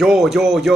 โยโยโย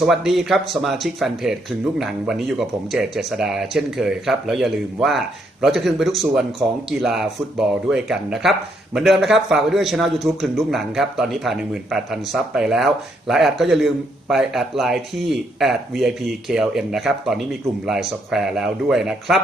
สวัสดีครับ สมาชิกแฟนเพจคึงลูกหนัง วันนี้อยู่กับผมเจตเจษดาเช่นเคยครับ แล้วอย่าลืมว่าเราจะคึงไปทุกส่วนของกีฬาฟุตบอลด้วยกันนะครับ เหมือนเดิมนะครับ ฝากไว้ด้วยช่อง YouTube คึงลูกหนังครับ ตอนนี้ผ่าน 18,000 ซับไปแล้วหลายแอดก็อย่าลืมไปแอดไลน์ที่แอด VIP KLN นะครับ ตอนนี้มีกลุ่มไลน์สแควร์แล้วด้วยนะครับ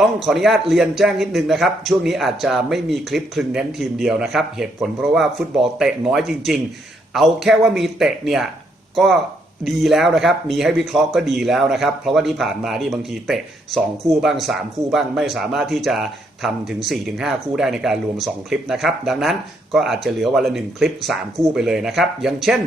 ต้องขออนุญาตเรียนแจ้งนิดนึงนะครับ ช่วงนี้อาจจะไม่มีคลิปคลึงเน้นทีมเดียวนะครับ เหตุผลเพราะว่าฟุตบอลเตะน้อยจริง ๆ เอาแค่ว่ามีเตะเนี่ย ก็ดีแล้วนะครับ มีให้วิเคราะห์ก็ดีแล้วนะครับ เพราะว่าที่ผ่านมานี่บางทีเตะ 2 คู่บ้าง 3 คู่บ้าง ไม่สามารถที่จะทำถึง 4-5 คู่ได้ในการรวม 2 คลิปนะครับ ดังนั้นก็อาจจะเหลือวันละ 1 คลิป 3 คู่ไปเลยนะครับ อย่างเช่น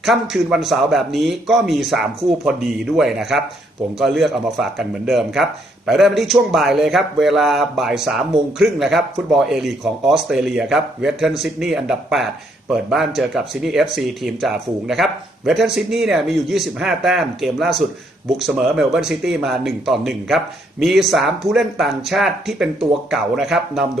ค่ำคืนวันเสาร์แบบนี้ก็มี 3 คู่พอดีด้วยนะครับ ผมก็เลือกเอามาฝากกันเหมือนเดิมครับ ไปเริ่มที่ช่วงบ่ายเลยครับ เวลาบ่าย3ามโมงครึ่งนะครับ ฟุตบอลเอลีกของออสเตรเลียครับเวสเทิร์นซิดนีย์อันดับ 8 เปิดบ้านเจอกับซิดนีย์เอฟซีทีมจ่าฝูงนะครับเวสเทิร์นซิดนีย์เนี่ยมีอยู่ 25 แต้มเกมล่าสุด บุกเสมอเมลเบิร์นซิตี้มา 1 ต่อ 1 ครับ มี 3 ผู้เล่นต่างชาติที่เป็นตัวเก่านะครับนำโด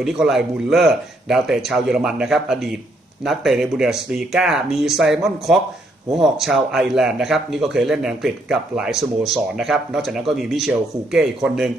ยนิโคลายบุลเลอร์ ดาวเตะชาวเยอรมันนะครับอดีต นักเตะในบูเดสลีกามีไซมอนคอกหัวหอกชาวไอร์แลนด์นะครับนี่ก็เคยเล่นในอังกฤษกับหลายสโมสรนะครับนอกจากนั้นก็มีมิเชลคูเก้อีกคนหนึ่ง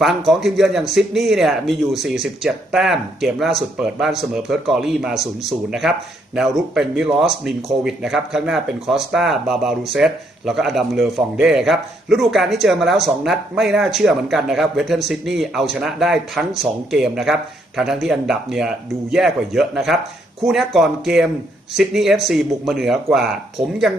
ฝั่งของทีมเยือนอย่างซิดนีย์เนี่ยมีอยู่ 47 แต้ม เกมล่าสุดเปิดบ้านเสมอเพิร์ตกอรี่มา 0-0 นะครับ แนวรุกเป็นมิลอส นินโควิดนะครับ ข้างหน้าเป็นคอสตาบาบารูเซตแล้วก็อดัมเลอฟองเด้ครับ ฤดูกาลที่เจอมาแล้ว 2 นัด ไม่น่าเชื่อเหมือนกันนะครับ เวสเทิร์นซิดนีย์เอาชนะได้ทั้ง 2 เกมนะครับ ทั้งทั้งที่อันดับเนี่ยดูแย่กว่าเยอะนะครับ คู่นี้ก่อนเกมซิดนีย์เอฟซีบุกมาเหนือกว่า ผมยัง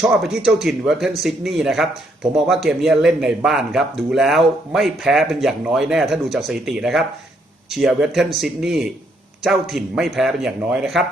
ชอบไปที่เจ้าถิ่นเวสเทนซิดนีย์นะครับ ผมมองว่าเกมนี้เล่นในบ้านครับ ดูแล้วไม่แพ้เป็นอย่างน้อยแน่ ถ้าดูจากสถิตินะครับเชียร์เวสเทิร์นซิดนีย์เจ้าถิ่นไม่แพ้เป็นอย่างน้อยนะครับ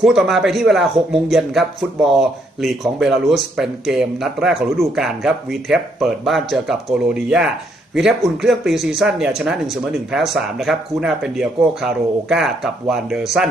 คู่ต่อมาไปที่เวลา6โมงเย็นครับ ฟุตบอลลีกของเบลารุสเป็นเกมนัดแรกของฤดูกาลครับวีเทปเปิดบ้านเจอกับโกโลดิยาวีเทปอุ่นเครื่องปีซีซั่นเนี่ยชนะ1เสมอ1แพ้3นะครับคู่หน้าเป็นเดียโก้คาโรโอกากับวานเดอร์สัน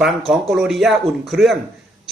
ฝั่งของโกโลดิยาอุ่นเครื่อง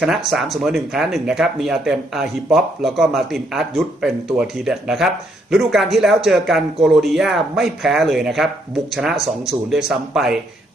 ชนะ3เสมอ1แพ้1นะครับ มีอาเตมอาฮิปอปแล้วก็มาตินอาร์ตยุทธเป็นตัวทีเด็ดนะครับ ฤดูกาลที่แล้วเจอกันโกโลดิยาไม่แพ้เลยนะครับ บุกชนะ 2-0 ได้ซ้ำไป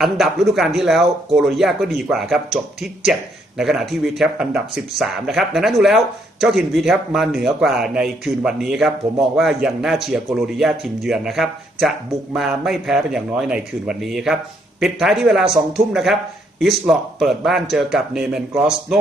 อันดับฤดูกาลที่แล้วโกโลดิยาก็ดีกว่าครับ จบที่ 7 ในขณะที่วีเทปอันดับ 13 นะครับ ดังนั้นดูแล้วเจ้าถิ่นวีเทปมาเหนือกว่าในคืนวันนี้ครับ ผมมองว่ายังน่าเชียร์โกโลดิยาทีมเยือนนะครับ จะบุกมาไม่แพ้เป็นอย่างน้อยในคืนวันนี้ครับ ปิดท้ายที่เวลา2ทุ่มนะครับ อิสลอกเปิดบ้านเจอกับเนเมนกรอสโน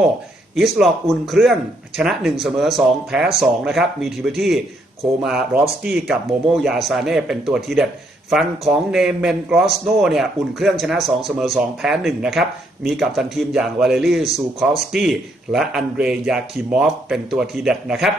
อิสลอกอุ่นเครื่องชนะ 1 เสมอ 2 แพ้ 2 นะครับ มีทีมที่โคมารอฟสกี้กับโมโมยาซาเน่เป็นตัวทีเด็ดฝั่งของเนเมนกรอสโนเนี่ยอุ่นเครื่องชนะ 2 เสมอ 2 แพ้ 1 นะครับ มีกับตันทีมอย่างวาเลรี่ซูคอฟสกี้และอันเดรยาคิมอฟเป็นตัวทีเด็ดนะครับ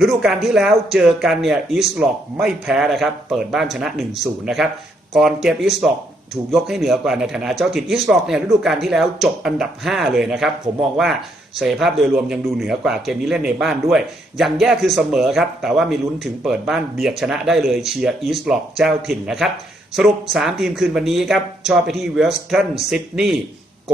ฤดูกาลที่แล้วเจอกันเนี่ยอิสลอกไม่แพ้นะครับ เปิดบ้านชนะ 1-0 นะครับ ก่อนเกมอิสลอก ถูกยกให้เหนือกว่าในฐานะเจ้าถิ่นอิสล็อกเนี่ยฤดูกาลที่แล้วจบอันดับ 5 เลยนะครับ ผมมองว่าศักยภาพโดยรวมยังดูเหนือกว่าเกมนี้เล่นในบ้านด้วย อย่างแย่คือเสมอครับ แต่ว่ามีลุ้นถึงเปิดบ้านเบียดชนะได้เลยเชียร์อีสล็อกเจ้าถิ่นนะครับ สรุป 3 ทีมคืนวันนี้ครับ ชอบไปที่เวสเทิร์นซิดนีย์โก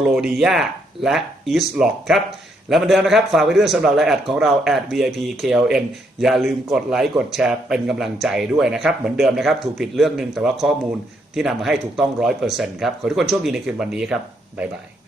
โลดิยาและอีสล็อกครับแล้วเหมือนเดิมนะครับ ฝากไว้ด้วยสำหรับไลน์แอดของเรา VIP KLN อย่าลืมกดไลค์กดแชร์เป็นกำลังใจด้วยนะครับ เหมือนเดิมนะครับ ถูกผิดเรื่องหนึ่งแต่ว่าข้อมูล ที่นำมาให้ถูกต้องร้อยเปอร์เซ็นต์ครับขอทุกคนโชคดีในคืนวันนี้ครับบ๊ายบาย